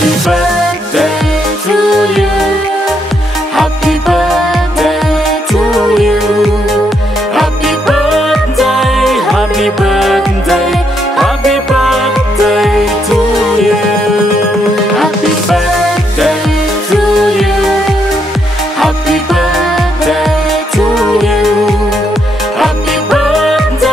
Friends.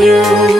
yêu.